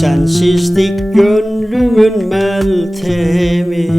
Sensizlik gönlümün meltemi.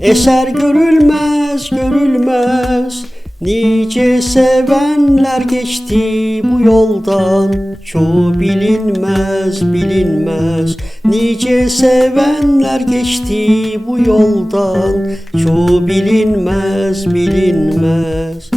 Eser görülmez görülmez. Nice sevenler geçti bu yoldan. Çoğu bilinmez bilinmez. Nice sevenler geçti bu yoldan. Çoğu bilinmez bilinmez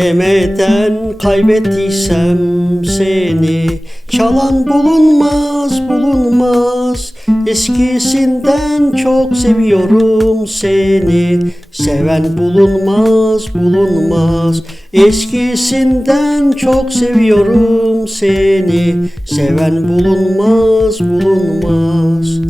İstemeden kaybettiysem seni Çalan bulunmaz bulunmaz. Eskisinden çok seviyorum seni Seven bulunmaz bulunmaz. Eskisinden çok seviyorum seni Seven bulunmaz bulunmaz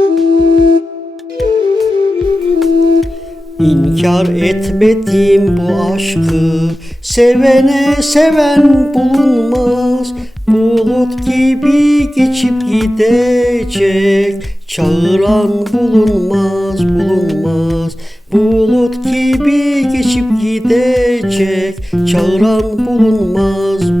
İnkar etmedim bu aşkı. Sevene seven bulunmaz. Bulut gibi geçip gidecek. Çağıran bulunmaz bulunmaz. Bulut gibi geçip gidecek. Çağıran bulunmaz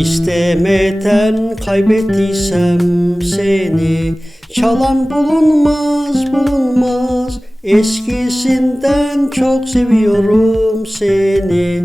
İstemeden kaybettiysem seni Çalan bulunmaz bulunmaz. Eskisinden çok seviyorum seni.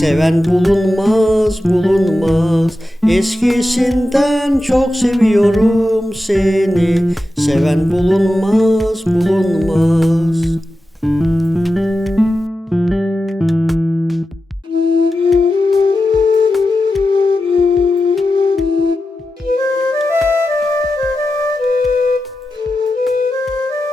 Seven bulunmaz bulunmaz. Eskisinden çok seviyorum seni. Seven bulunmaz bulunmaz